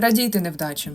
Радійте невдачам.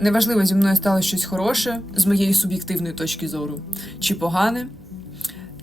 Неважливо, зі мною сталося щось хороше з моєї суб'єктивної точки зору, чи погане.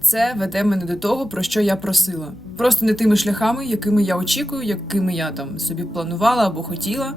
Це веде мене до того, про що я просила. Просто не тими шляхами, якими я очікую, якими я там собі планувала або хотіла.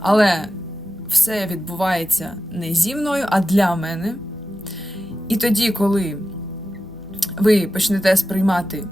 Але все відбувається не зі мною, а для мене. І тоді, коли ви почнете сприймати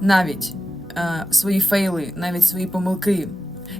навіть е, свої фейли, навіть свої помилки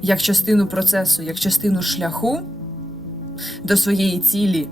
як частину процесу, як частину шляху до своєї цілі.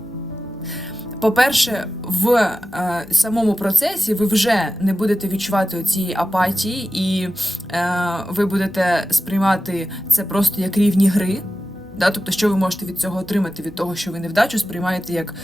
По-перше, в е, самому процесі ви вже не будете відчувати цієї апатії, і е, ви будете сприймати це просто як рівні гри. Да? Тобто, що ви можете від цього отримати, від того, що ви невдачу сприймаєте як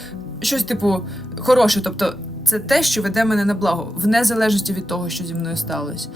щось типу хороше. Тобто, це те, що веде мене на благо, в незалежності від того, що зі мною сталося.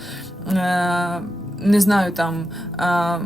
Е, не знаю, там е,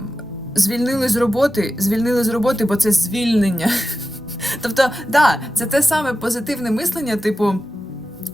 звільнили з роботи, звільнили з роботи, бо це звільнення. Тобто, да, це те саме позитивне мислення, типу.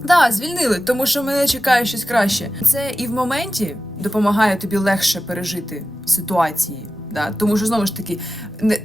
Да, звільнили, тому що мене чекає щось краще. Це і в моменті допомагає тобі легше пережити ситуації. Да? Тому що знову ж таки,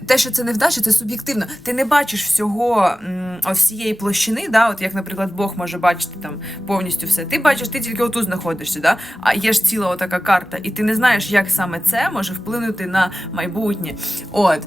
те, що це невдача, це суб'єктивно. Ти не бачиш всього всієї площини, да? от як, наприклад, Бог може бачити там повністю все. Ти бачиш, ти тільки отут знаходишся, да? а є ж ціла отака карта, і ти не знаєш, як саме це може вплинути на майбутнє. От.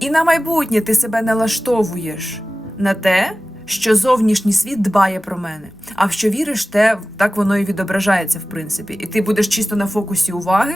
І на майбутнє ти себе налаштовуєш на те, що зовнішній світ дбає про мене. А в що віриш, те так воно і відображається, в принципі. І ти будеш чисто на фокусі уваги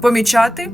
помічати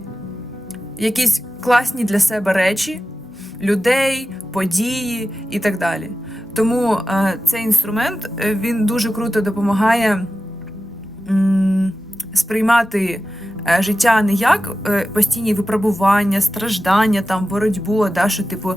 якісь класні для себе речі, людей, події і так далі. Тому е, цей інструмент е, він дуже круто допомагає сприймати е, життя не як постійні випробування, страждання, там боротьбу, да, що типу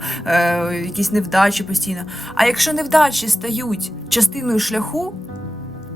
якісь невдачі постійно. А якщо невдачі стають частиною шляху,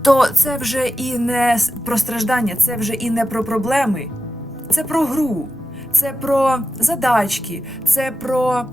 то це вже і не про страждання, це вже і не про проблеми, це про гру, це про задачки, це про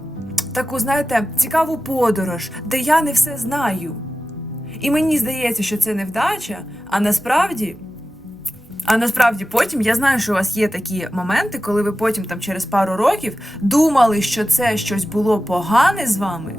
таку, знаєте, цікаву подорож, де я не все знаю. І мені здається, що це невдача, а насправді. А насправді потім я знаю, що у вас є такі моменти, коли ви потім там через пару років думали, що це щось було погане з вами,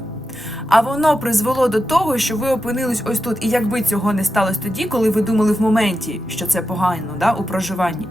а воно призвело до того, що ви опинились ось тут. І якби цього не сталося тоді, коли ви думали в моменті, що це погано да, у проживанні.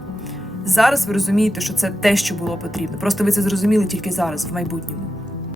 Зараз ви розумієте, що це те, що було потрібно. Просто ви це зрозуміли тільки зараз, в майбутньому.